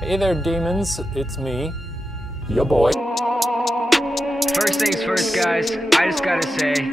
Hey there, demons. It's me, your boy. First things first, guys. I just gotta say,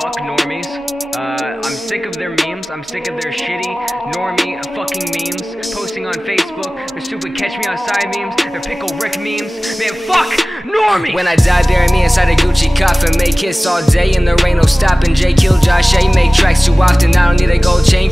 fuck normies. Uh, I'm sick of their memes. I'm sick of their shitty normie fucking memes posting on Facebook. Their stupid catch me outside memes. Their pickle Rick memes. Man, fuck normies! When I die, bury me inside a Gucci coffin. Make hits all day and there ain't no stopping. Jake Hill Josh A. Make tracks too often. I don't need a gold chain cause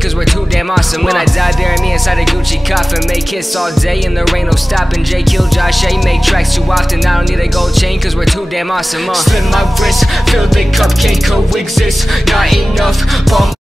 we're too damn awesome. When I die, bury me inside a Gucci coffin. Make hits all day and there ain't no stopping. Jake Hill Josh A. Make tracks too often. I don't need a gold chain cause we're too damn awesome. Uh. Slit my wrist, fill the cup, can't coexist. Not enough, bum.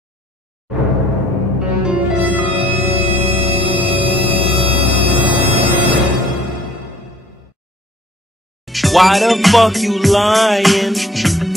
Why the fuck you lying?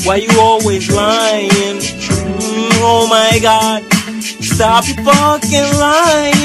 Why you always lying? Mm, oh my god, Stop your fucking lying.